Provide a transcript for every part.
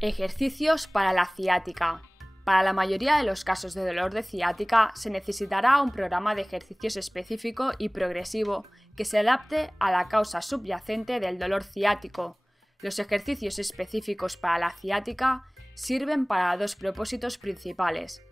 Ejercicios para la ciática. Para la mayoría de los casos de dolor de ciática se necesitará un programa de ejercicios específico y progresivo que se adapte a la causa subyacente del dolor ciático. Los ejercicios específicos para la ciática sirven para dos propósitos principales.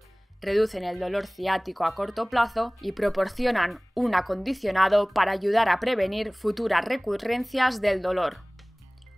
Reducen el dolor ciático a corto plazo y proporcionan un acondicionado para ayudar a prevenir futuras recurrencias del dolor.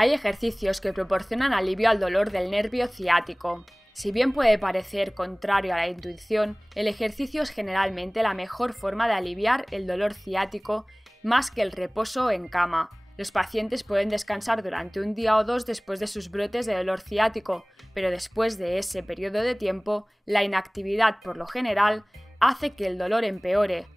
Hay ejercicios que proporcionan alivio al dolor del nervio ciático. Si bien puede parecer contrario a la intuición, el ejercicio es generalmente la mejor forma de aliviar el dolor ciático más que el reposo en cama. Los pacientes pueden descansar durante un día o dos después de sus brotes de dolor ciático, pero después de ese periodo de tiempo, la inactividad por lo general hace que el dolor empeore,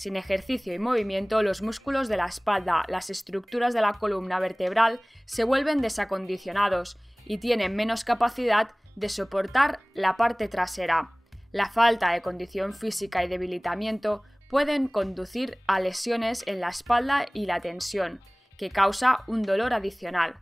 sin ejercicio y movimiento, los músculos de la espalda, las estructuras de la columna vertebral se vuelven desacondicionados y tienen menos capacidad de soportar la parte trasera. La falta de condición física y debilitamiento pueden conducir a lesiones en la espalda y la tensión, que causa un dolor adicional.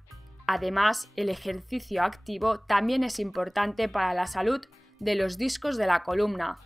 Además, el ejercicio activo también es importante para la salud de los discos de la columna,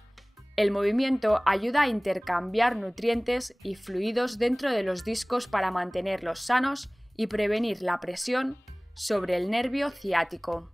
el movimiento ayuda a intercambiar nutrientes y fluidos dentro de los discos para mantenerlos sanos y prevenir la presión sobre el nervio ciático.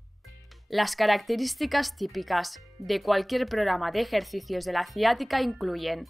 Las características típicas de cualquier programa de ejercicios de la ciática incluyen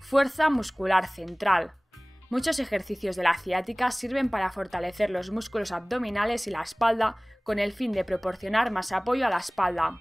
fuerza muscular central. Muchos ejercicios de la ciática sirven para fortalecer los músculos abdominales y la espalda con el fin de proporcionar más apoyo a la espalda.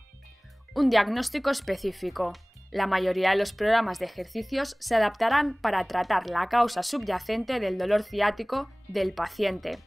Un diagnóstico específico. La mayoría de los programas de ejercicios se adaptarán para tratar la causa subyacente del dolor ciático del paciente.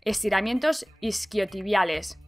Estiramientos isquiotibiales.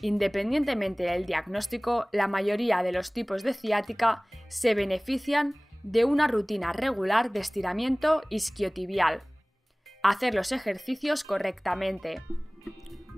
Independientemente del diagnóstico, la mayoría de los tipos de ciática se benefician de una rutina regular de estiramiento isquiotibial. Hacer los ejercicios correctamente.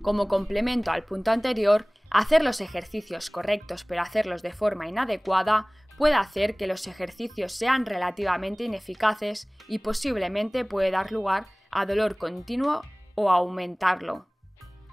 Como complemento al punto anterior, hacer los ejercicios correctos pero hacerlos de forma inadecuada puede hacer que los ejercicios sean relativamente ineficaces y posiblemente puede dar lugar a dolor continuo o aumentarlo.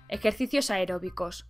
Ejercicios aeróbicos.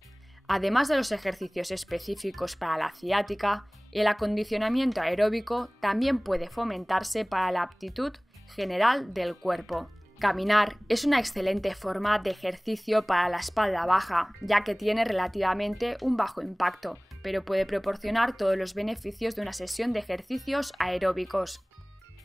Además de los ejercicios específicos para la ciática, el acondicionamiento aeróbico también puede fomentarse para la aptitud general del cuerpo. Caminar es una excelente forma de ejercicio para la espalda baja, ya que tiene relativamente un bajo impacto, pero puede proporcionar todos los beneficios de una sesión de ejercicios aeróbicos.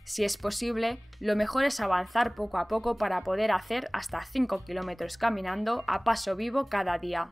Si es posible, lo mejor es avanzar poco a poco para poder hacer hasta 5 kilómetros caminando a paso vivo cada día.